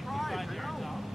65 yards out.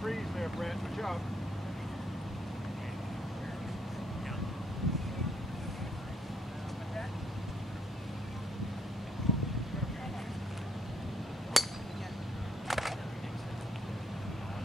Trees there, Brett. Good job.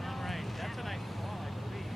All right, that's a nice ball, I believe.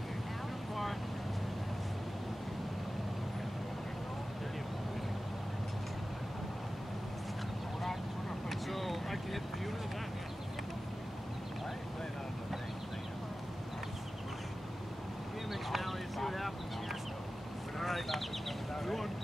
So I can hit the unit of Gimmicks now, you see what happens here. But all right,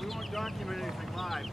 we won't, document anything live.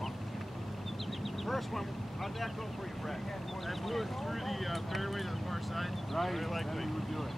First one, how'd that go for you, Brett? I blew it through the uh, fairway to the far side. Right, Very likely. then would do it.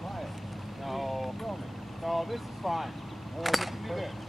Quiet. No. No, this is fine. Oh, we can do this.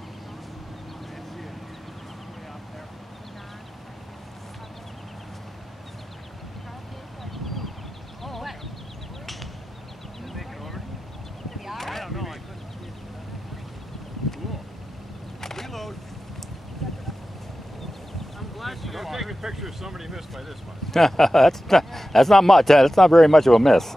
You a picture of somebody missed by this much. that's, not, that's not much. That's not very much of a miss.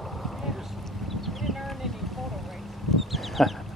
Yeah.